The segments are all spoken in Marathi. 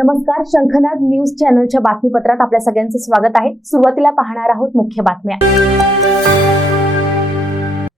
नमस्कार शंखनाद न्यूज चॅनलच्या बातमीपत्रात आपल्या सगळ्यांचं स्वागत आहे. सुरुवातीला पाहणार आहोत मुख्य बातम्या.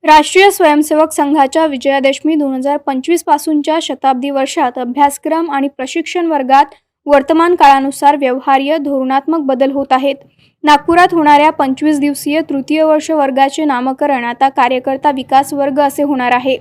राष्ट्रीय स्वयंसेवक संघाच्या विजयादशमी दोन हजार पंचवीस पासूनच्या शताब्दी वर्षात अभ्यासक्रम आणि प्रशिक्षण वर्गात वर्तमान काळानुसार व्यवहार्य धोरणात्मक बदल होत आहेत. नागपुरात होणाऱ्या पंचवीस दिवसीय तृतीय वर्ष वर्गाचे नामकरण आता कार्यकर्ता विकास वर्ग असे होणार आहे.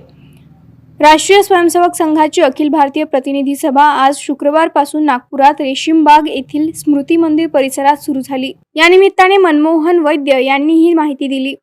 राष्ट्रीय स्वयंसेवक संघाची अखिल भारतीय प्रतिनिधी सभा आज शुक्रवारपासून नागपुरात रेशीमबाग येथील स्मृती मंदिर परिसरात सुरू झाली. या निमित्ताने मनमोहन वैद्य यांनी ही माहिती दिली.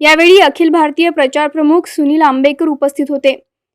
यावेळी अखिल भारतीय प्रचार प्रमुख सुनील आंबेकर उपस्थित होते.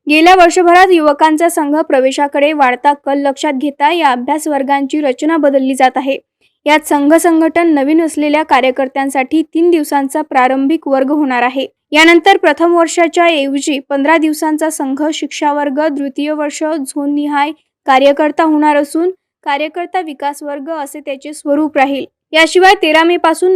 गेल्या वर्षभरात युवकांचा संघ प्रवेशाकडे वाढता कल लक्षात घेता या अभ्यास वर्गांची रचना बदलली जात आहे. यात संघ संघटन नवीन असलेल्या कार्यकर्त्यांसाठी तीन दिवसांचा प्रारंभिक वर्ग होणार आहे. यानंतर प्रथम वर्षाच्या ऐवजी पंधरा दिवसांचा संघ शिक्षा वर्ग द्वितीय वर्ष झोन निहाय कार्यकर्ता होणार असून कार्यकर्ता विकास वर्ग असे त्याचे स्वरूप राहील. याशिवाय तेरा मे पासून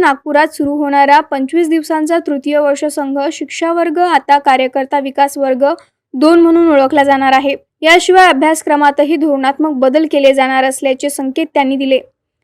नागपुरात सुरू होणारा पंचवीस दिवसांचा तृतीय वर्ष संघ शिक्षा वर्ग आता कार्यकर्ता विकास वर्ग दोन म्हणून ओळखला जाणार आहे. याशिवाय अभ्यासक्रमातही धोरणात्मक बदल केले जाणार असल्याचे संकेत त्यांनी दिले.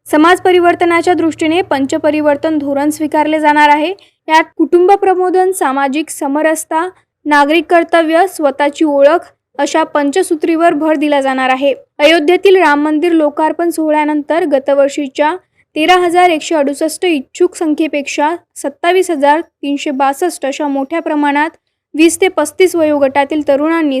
समाज परिवर्तनाच्या दृष्टीने पंचपरिवर्तन धोरण स्वीकारले जाणार आहे. यात कुटुंब प्रबोधन सामाजिक समरसता नागरिक कर्तव्य स्वतःची ओळख अशा पंचसूत्रीवर भर दिला जाणार आहे. अयोध्येतील राम मंदिर लोकार्पण सोहळ्यानंतर गतवर्षीच्या तेरा हजार एकशे अडुसष्ट इच्छुक संख्येपेक्षा सत्तावीस हजार तीनशे बासष्ट अशा मोठ्या प्रमाणात वीस ते पस्तीस वयोगटातील तरुणांनी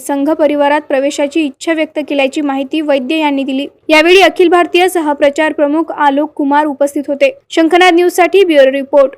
संघ परिवारात प्रवेशाची इच्छा व्यक्त केल्याची माहिती वैद्य यांनी दिली. यावेळी अखिल भारतीय सहप्रचार प्रमुख आलोक कुमार उपस्थित होते. शंखनाद न्यूजसाठी ब्युरो रिपोर्ट.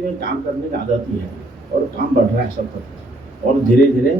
स्थिति में काम करने की आदत ही है और काम बढ़ रहा है सब कुछ और धीरे धीरे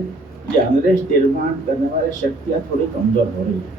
ये अनरेस्ट निर्माण करने वाली शक्तियाँ थोड़ी कमज़ोर हो रही है।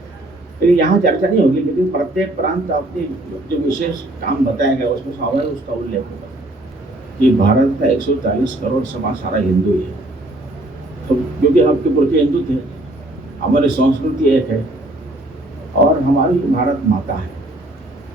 लेकिन यहाँ चर्चा नहीं होगी क्योंकि प्रत्येक प्रांत अपनी जो विशेष काम बताया गया उसमें स्वाभाविक उसका उल्लेख होगा कि भारत का 140 करोड़ समाज सारा हिंदू ही है। तो क्योंकि हम के पुरखे हिंदू थे, हमारी संस्कृति एक है और हमारी भारत माता है।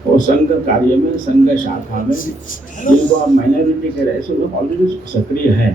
वो संघ कार्य में संघ शाखा में जिनको आप माइनॉरिटी कह रहे हैं लोग ऑलरेडी सक्रिय हैं।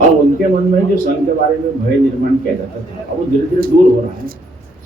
और उनके मन में जो संघ के बारे में भय निर्माण किया जाता था अब वो धीरे धीरे दूर हो रहा है।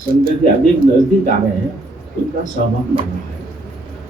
संघ के अधिक नज़दीक आ रहे हैं उनका सहभाग बढ़ रहा है।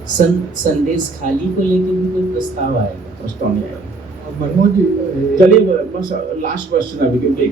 सं, संदेश खाली को लेकर भी कोई प्रस्ताव आएगा? प्रस्ताव नहीं आएगा। मनमोहन जी चलिए बस लास्ट क्वेश्चन अभी क्योंकि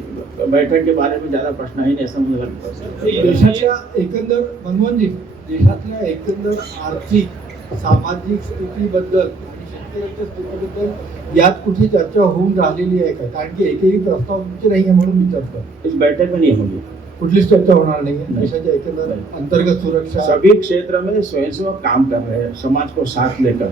बैठक के बारे में ज़्यादा प्रश्न है नहीं ऐसा मुझे लगता है। देशातल्या एकंदर मनमोहन जी देशातल्या एकंदर आर्थिक सामाजिक स्थितीबद्दल आणि शेतकऱ्यांच्या स्थितीबद्दल यात कुठे चर्चा होऊन राहिलेली आहे का? कारण की एकही प्रस्ताव तुमचे नाही आहे म्हणून विचारतो इस बैठक में नहीं होगी। कुठलीच चर्चा होणार नाही नाही. देशाच्या एकंदर नाही. अंतर्गत सुरक्षा सभी क्षेत्र में स्वयंसेवक काम कर रहे हैं समाज को साथ लेकर।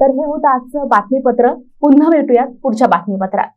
तर हे होतं आजचं बातमीपत्र. पुन्हा भेटूयात पुढच्या बातमीपत्रात.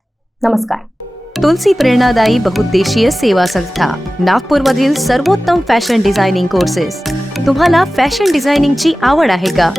नमस्कार. तुलसी प्रेरणादायी बहुउद्देशीय सेवा संस्था नागपूरमधील सर्वोत्तम फॅशन डिझायनिंग कोर्सेस. तुम्हाला फॅशन डिझायनिंगची आवड आहे का?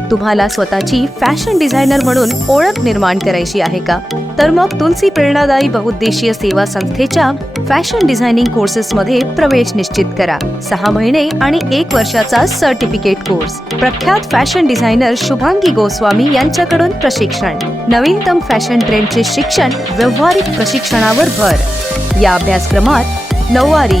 तुम्हाला स्वतःची फॅशन डिझायनर म्हणून ओळख निर्माण करायची आहे का? तर मग तुलसी प्रेरणादायी बहुउद्देशीय सेवा संस्थेच्या फॅशन डिझायनिंग कोर्सेसमध्ये प्रवेश निश्चित करा. सहा महिने आणि एक वर्षाचा सर्टिफिकेट कोर्स. प्रख्यात फॅशन डिझायनर शुभांगी गोस्वामी यांच्याकडून प्रशिक्षण. नवीनतम फॅशन ट्रेंडचे शिक्षण व्यवहारिक प्रशिक्षणावर भर. या अभ्यासक्रमात नऊवारी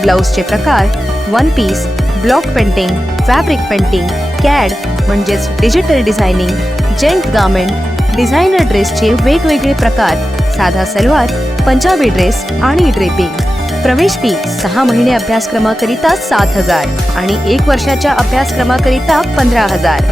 ब्लाऊजचे प्रकार one piece block painting fabric painting CAD म्हणजेच digital designing gent garment designer ड्रेसचे वेगवेगळे प्रकार साधा सलवार पंजाबी ड्रेस आणि ड्रेपिंग. प्रवेश फी सहा महिने अभ्यासक्रमाकरिता सात हजार आणि एक वर्षाच्या अभ्यासक्रमाकरिता पंधरा हजार.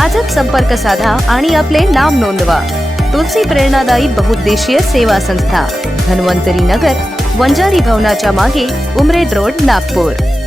आजच संपर्क साधा आणि आपले नाव नोंदवा. तुलसी प्रेरणादायी बहुउद्देशीय सेवा संस्था धन्वंतरी नगर वंजारी भवनाच्या मागे उमरेड रोड नागपूर.